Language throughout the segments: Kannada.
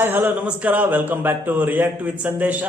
ಹಾಯ್ ಹಲೋ ನಮಸ್ಕಾರ. Welcome back to react with Sandesh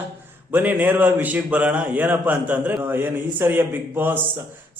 ಬನ್ನಿ, ನೇರವಾಗಿ ವಿಷಯಕ್ಕೆ ಬರೋಣ. ಏನಪ್ಪಾ ಅಂತಂದ್ರೆ ಏನು ಈ ಸರಿಯ ಬಿಗ್ ಬಾಸ್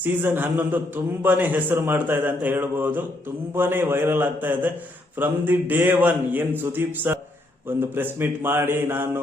ಸೀಸನ್ ಹನ್ನೊಂದು ತುಂಬಾನೇ ಹೆಸರು ಮಾಡ್ತಾ ಇದೆ ಅಂತ ಹೇಳ್ಬೋದು. ತುಂಬಾನೇ ವೈರಲ್ ಆಗ್ತಾ ಇದೆ. ಫ್ರಮ್ ದಿ ಡೇ ಒನ್ ಏನ್ ಸುದೀಪ್ ಸರ್ ಒಂದು ಪ್ರೆಸ್ ಮೀಟ್ ಮಾಡಿ, ನಾನು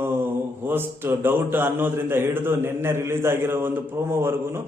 ಹೋಸ್ಟ್ ಡೌಟ್ ಅನ್ನೋದ್ರಿಂದ ಹಿಡಿದು ನಿನ್ನೆ ರಿಲೀಸ್ ಆಗಿರೋ ಒಂದು ಪ್ರೋಮೋವರೆಗೂ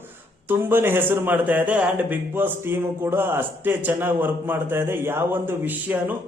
ತುಂಬಾನೇ ಹೆಸರು ಮಾಡ್ತಾ ಇದೆ. ಅಂಡ್ ಬಿಗ್ ಬಾಸ್ ಟೀಮ್ ಕೂಡ ಅಷ್ಟೇ ಚೆನ್ನಾಗಿ ವರ್ಕ್ ಮಾಡ್ತಾ ಇದೆ. ಯಾವೊಂದು ವಿಷಯನೂ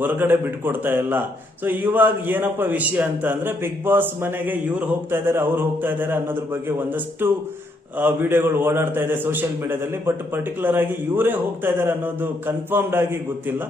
ಹೊರಗಡೆ ಬಿಟ್ಕೊಡ್ತಾ ಇಲ್ಲ. ಸೊ ಇವಾಗ ಏನಪ್ಪ ವಿಷಯ ಅಂತ ಅಂದ್ರೆ ಬಿಗ್ ಬಾಸ್ ಮನೆಗೆ ಇವ್ರು ಹೋಗ್ತಾ ಇದ್ದಾರೆ, ಅವ್ರು ಹೋಗ್ತಾ ಇದ್ದಾರೆ ಅನ್ನೋದ್ರ ಬಗ್ಗೆ ಒಂದಷ್ಟು ವಿಡಿಯೋಗಳು ಓಡಾಡ್ತಾ ಇದೆ ಸೋಷಿಯಲ್ ಮೀಡಿಯಾದಲ್ಲಿ ಬಟ್ ಪರ್ಟಿಕ್ಯುಲರ್ ಆಗಿ ಇವರೇ ಹೋಗ್ತಾ ಇದ್ದಾರೆ ಅನ್ನೋದು ಕನ್ಫರ್ಮ್ಡ್ ಆಗಿ ಗೊತ್ತಿಲ್ಲ.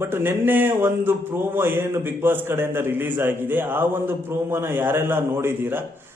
ಬಟ್ ನಿನ್ನೆ ಒಂದು ಪ್ರೋಮೋ ಏನು ಬಿಗ್ ಬಾಸ್ ಕಡೆಯಿಂದ ರಿಲೀಸ್ ಆಗಿದೆ, ಆ ಒಂದು ಪ್ರೋಮೋನ ಯಾರೆಲ್ಲ ನೋಡಿದೀರಾ ಸೊ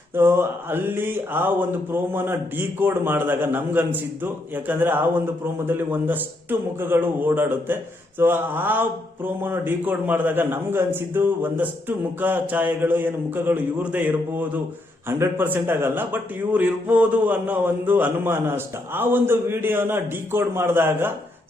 ಅಲ್ಲಿ ಆ ಒಂದು ಪ್ರೋಮೋನ ಡಿಕೋಡ್ ಮಾಡಿದಾಗ ನಮ್ಗನ್ಸಿದ್ದು ಯಾಕಂದ್ರೆ ಆ ಒಂದು ಪ್ರೋಮೋದಲ್ಲಿ ಒಂದಷ್ಟು ಮುಖಗಳು ಓಡಾಡುತ್ತೆ. ಸೊ ಆ ಪ್ರೋಮೋನ ಡಿಕೋಡ್ ಮಾಡಿದಾಗ ನಮ್ಗನ್ಸಿದ್ದು ಒಂದಷ್ಟು ಮುಖ ಛಾಯೆಗಳು, ಏನು ಮುಖಗಳು ಇವ್ರದೇ ಇರಬಹುದು ಹಂಡ್ರೆಡ್ ಪರ್ಸೆಂಟ್ ಆಗಲ್ಲ, ಬಟ್ ಇವ್ರು ಇರ್ಬೋದು ಅನ್ನೋ ಒಂದು ಅನುಮಾನ ಅಷ್ಟ. ಆ ಒಂದು ವಿಡಿಯೋನ ಡಿಕೋಡ್ ಮಾಡಿದಾಗ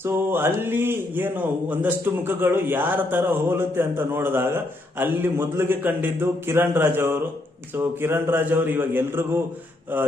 ಸೊ ಅಲ್ಲಿ ಏನು ಒಂದಷ್ಟು ಮುಖಗಳು ಯಾರ ತರ ಹೋಲುತ್ತೆ ಅಂತ ನೋಡಿದಾಗ, ಅಲ್ಲಿ ಮೊದಲಿಗೆ ಕಂಡಿದ್ದು ಕಿರಣ್ ರಾಜ್ ಅವರು ಸೊ ಕಿರಣ್ ರಾಜ್ ಅವರು ಇವಾಗ ಎಲ್ರಿಗೂ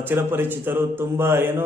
ಚಿರಪರಿಚಿತರು, ತುಂಬಾ ಏನು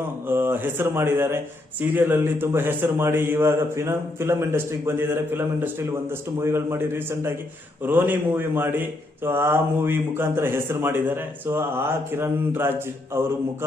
ಹೆಸರು ಮಾಡಿದ್ದಾರೆ. ಸೀರಿಯಲ್ ಅಲ್ಲಿ ತುಂಬಾ ಹೆಸರು ಮಾಡಿ ಇವಾಗ ಫಿಲಂ ಫಿಲಂ ಇಂಡಸ್ಟ್ರಿಗೆ ಬಂದಿದ್ದಾರೆ. ಫಿಲಂ ಇಂಡಸ್ಟ್ರಿಲಿ ಒಂದಷ್ಟು ಮೂವಿಗಳು ಮಾಡಿ ರೀಸೆಂಟ್ ಆಗಿ ರೋನಿ ಮೂವಿ ಮಾಡಿ ಸೊ ಆ ಮೂವಿ ಮುಖಾಂತರ ಹೆಸರು ಮಾಡಿದ್ದಾರೆ. ಸೊ ಆ ಕಿರಣ್ ರಾಜ್ ಅವರು ಮುಖ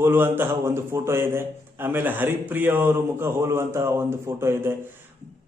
ಹೋಲುವಂತಹ ಒಂದು ಫೋಟೋ ಇದೆ. ಆಮೇಲೆ ಹರಿಪ್ರಿಯ ಅವರು ಮುಖ ಹೋಲುವಂತಹ ಒಂದು ಫೋಟೋ ಇದೆ.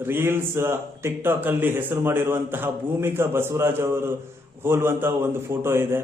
ರೀಲ್ಸ್ ಟಿಕ್ ಟಾಕ್ ಅಲ್ಲಿ ಹೆಸರು ಮಾಡಿರುವಂತಹ ಭೂಮಿಕಾ ಬಸವರಾಜ್ ಅವರು ಹೋಲುವಂತಹ ಒಂದು ಫೋಟೋ ಇದೆ.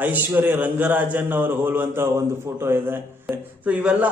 ಐಶ್ವರ್ಯ ರಂಗರಾಜನ್ ಅವರು ಹೋಲುವಂತ ಒಂದು ಫೋಟೋ ಇದೆ. ಸೊ ಇವೆಲ್ಲ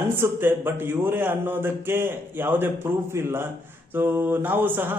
ಅನ್ಸುತ್ತೆ ಬಟ್ ಇವರೇ ಅನ್ನೋದಕ್ಕೆ ಯಾವುದೇ ಪ್ರೂಫ್ ಇಲ್ಲ. ಸೊ ನಾವು ಸಹ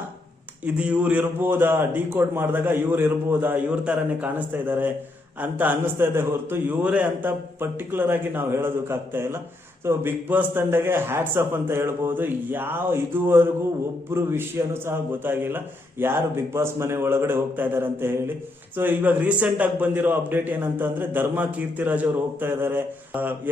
ಇದು ಇವ್ರು ಇರ್ಬೋದಾ ಡಿಕೋಡ್ ಮಾಡಿದಾಗ ಇವ್ರು ಇರ್ಬೋದಾ, ಇವ್ರ ತರನೇ ಕಾಣಿಸ್ತಾ ಇದ್ದಾರೆ ಅಂತ ಅನ್ನಿಸ್ತಾ ಇದೆ ಹೊರತು ಇವರೇ ಅಂತ ಪರ್ಟಿಕ್ಯುಲರ್ ಆಗಿ ನಾವು ಹೇಳೋದಕ್ಕಾಗ್ತಾ ಇಲ್ಲ. ಸೊ ಬಿಗ್ ಬಾಸ್ ತಂಡಗೆ ಹ್ಯಾಟ್ಸ್ ಅಪ್ ಅಂತ ಹೇಳ್ಬೋದು. ಯಾವ ಇದುವರೆಗೂ ಒಬ್ಬರು ವಿಷಯನೂ ಸಹ ಗೊತ್ತಾಗಿಲ್ಲ. ಯಾರು ಬಿಗ್ ಬಾಸ್ ಮನೆ ಒಳಗಡೆ ಹೋಗ್ತಾ ಇದ್ದಾರೆ ಅಂತ ಹೇಳಿ. ಸೊ ಇವಾಗ ರೀಸೆಂಟ್ ಆಗಿ ಬಂದಿರೋ ಅಪ್ಡೇಟ್ ಏನಂತಂದ್ರೆ ಧರ್ಮ ಕೀರ್ತಿರಾಜ್ ಅವರು ಹೋಗ್ತಾ ಇದ್ದಾರೆ.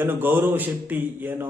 ಏನು ಗೌರವ್ ಶೆಟ್ಟಿ, ಏನು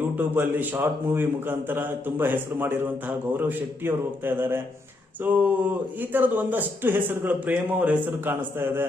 ಯೂಟ್ಯೂಬ್ ಅಲ್ಲಿ ಶಾರ್ಟ್ ಮೂವಿ ಮುಖಾಂತರ ತುಂಬಾ ಹೆಸರು ಮಾಡಿರುವಂತಹ ಗೌರವ್ ಶೆಟ್ಟಿ ಅವರು ಹೋಗ್ತಾ ಇದ್ದಾರೆ. ಸೊ ಈ ತರದ ಒಂದಷ್ಟು ಹೆಸರುಗಳು ಪ್ರೇಮ ಅವ್ರ ಹೆಸರು ಕಾಣಿಸ್ತಾ ಇದೆ.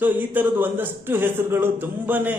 ಸೊ ಈ ತರದ ಒಂದಷ್ಟು ಹೆಸರುಗಳು ತುಂಬಾನೇ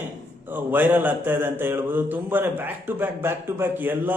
ವೈರಲ್ ಆಗ್ತಾ ಇದೆ ಅಂತ ಹೇಳ್ಬೋದು. ತುಂಬಾನೇ back to back back to back ಎಲ್ಲ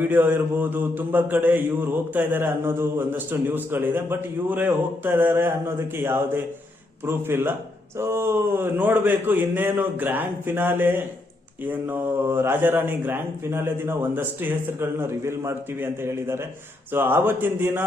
ವಿಡಿಯೋ ಇರ್ಬೋದು. ತುಂಬಾ ಕಡೆ ಇವ್ರು ಹೋಗ್ತಾ ಇದ್ದಾರೆ ಅನ್ನೋದು ಒಂದಷ್ಟು ನ್ಯೂಸ್ಗಳಿದೆ ಬಟ್ ಇವರೇ ಹೋಗ್ತಾ ಇದ್ದಾರೆ ಅನ್ನೋದಕ್ಕೆ ಯಾವುದೇ ಪ್ರೂಫ್ ಇಲ್ಲ. ಸೊ ನೋಡಬೇಕು ಇನ್ನೇನು ಗ್ರ್ಯಾಂಡ್ ಫಿನಾಲೆ ಏನು ರಾಜಾರಾಣಿ ಗ್ರ್ಯಾಂಡ್ ಫಿನಾಲೆ ದಿನ ಒಂದಷ್ಟು ಹೆಸರುಗಳನ್ನ ರಿವೀಲ್ ಮಾಡ್ತೀವಿ ಅಂತ ಹೇಳಿದ್ದಾರೆ. ಸೊ ಆವತ್ತಿನ ದಿನ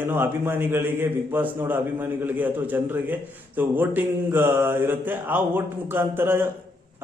ಏನು ಅಭಿಮಾನಿಗಳಿಗೆ ಬಿಗ್ ಬಾಸ್ ನೋಡೋ ಅಭಿಮಾನಿಗಳಿಗೆ ಅಥವಾ ಜನರಿಗೆ ಸೊ ವೋಟಿಂಗ್ ಇರುತ್ತೆ. ಆ ವೋಟ್ ಮುಖಾಂತರ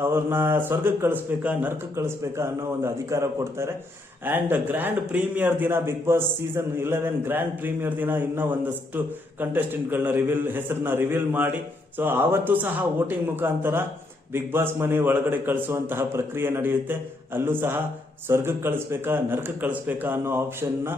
ಅವ್ರನ್ನ ಸ್ವರ್ಗಕ್ಕೆ ಕಳಿಸ್ಬೇಕಾ, ನರ್ಕಕ್ಕೆ ಕಳಿಸ್ಬೇಕಾ ಅನ್ನೋ ಒಂದು ಅಧಿಕಾರ ಕೊಡ್ತಾರೆ. ಆ್ಯಂಡ್ ಗ್ರ್ಯಾಂಡ್ ಪ್ರೀಮಿಯರ್ ದಿನ big boss season eleven grand premiere ದಿನ ಇನ್ನೂ ಒಂದಷ್ಟು ಕಂಟೆಸ್ಟೆಂಟ್ಗಳನ್ನ ರಿವೀಲ್ ಹೆಸರನ್ನ ರಿವೀಲ್ ಮಾಡಿ. ಸೊ ಆವತ್ತು ಸಹ ವೋಟಿಂಗ್ ಮುಖಾಂತರ ಬಿಗ್ ಬಾಸ್ ಮನೆ ಒಳಗಡೆ ಕಳಿಸುವಂತಹ ಪ್ರಕ್ರಿಯೆ ನಡೆಯುತ್ತೆ. ಅಲ್ಲೂ ಸಹ ಸ್ವರ್ಗಕ್ಕೆ ಕಳಿಸ್ಬೇಕಾ, ನರ್ಕಕ್ಕೆ ಕಳಿಸ್ಬೇಕಾ ಅನ್ನೋ ಆಪ್ಷನ್ನ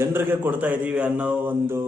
ಜನರಿಗೆ ಕೊಡ್ತಾ ಇದ್ದೀವಿ ಅನ್ನೋ ಒಂದು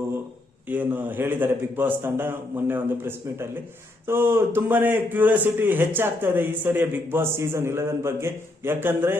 ಏನು ಹೇಳಿದ್ದಾರೆ ಬಿಗ್ ಬಾಸ್ ತಂಡ ಮೊನ್ನೆ ಒಂದು ಪ್ರೆಸ್ ಮೀಟ್ ಅಲ್ಲಿ. ಸೊ ತುಂಬಾನೇ ಕ್ಯೂರಿಯಾಸಿಟಿ ಹೆಚ್ಚಾಗ್ತಾ ಇದೆ ಈ ಸರಿಯ ಬಿಗ್ ಬಾಸ್ ಸೀಸನ್ ಇಲೆವೆನ್ ಬಗ್ಗೆ. ಯಾಕಂದ್ರೆ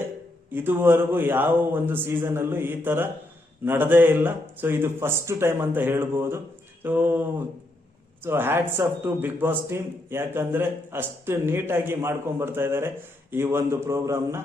ಇದುವರೆಗೂ ಯಾವ ಒಂದು ಸೀಸನ್ ಅಲ್ಲೂ ಈ ತರ ನಡೆದೇ ಇಲ್ಲ. ಸೊ ಇದು ಫಸ್ಟ್ ಟೈಮ್ ಅಂತ ಹೇಳ್ಬೋದು. So so hats off to big boss team ಯಾಕಂದ್ರೆ ಅಷ್ಟು ನೀಟಾಗಿ ಮಾಡ್ಕೊಂಡ್ ಬರ್ತಾ ಇದ್ದಾರೆ ಈ ಒಂದು ಪ್ರೋಗ್ರಾಮ್ನ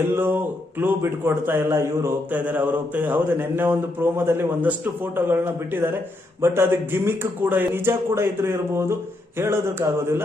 ಎಲ್ಲೂ ಕ್ಲೂ ಬಿಟ್ಕೊಡ್ತಾ ಇಲ್ಲ, ಇವ್ರು ಹೋಗ್ತಾ ಇದ್ದಾರೆ, ಅವ್ರು ಹೋಗ್ತಾ ಇದ್ದಾರೆ. ಹೌದು, ನಿನ್ನೆ ಒಂದು ಪ್ರೋಮೋದಲ್ಲಿ ಒಂದಷ್ಟು ಫೋಟೋಗಳನ್ನ ಬಿಟ್ಟಿದ್ದಾರೆ, ಬಟ್ ಅದು ಗಿಮಿಕ್ ಕೂಡ, ನಿಜ ಕೂಡ ಇದ್ರು ಇರಬಹುದು ಹೇಳೋದಕ್ಕಾಗೋದಿಲ್ಲ.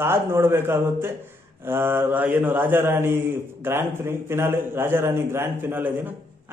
ಕಾದ್ ನೋಡಬೇಕಾಗುತ್ತೆ. ಏನು, Raja Rani grand finale Raja Rani grand finale ದಿನ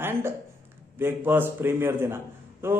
ಅಂಡ್ ಬಿಗ್ ಬಾಸ್ ಪ್ರೀಮಿಯರ್ ದಿನ. ಸೊ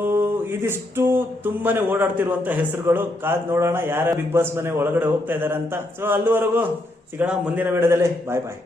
ಇದಿಷ್ಟು ತುಂಬಾನೇ ಓಡಾಡ್ತಿರುವಂತ ಹೆಸರುಗಳು. ಕಾದ್ ನೋಡೋಣ ಯಾರ ಬಿಗ್ ಬಾಸ್ ಮನೆ ಒಳಗಡೆ ಹೋಗ್ತಾ ಇದ್ದಾರೆ ಅಂತ. ಸೊ ಅಲ್ಲಿವರೆಗೂ ಸಿಗೋಣ, ಮುಂದಿನ ವಿಡಿಯೋದಲ್ಲಿ. ಬಾಯ್ ಬಾಯ್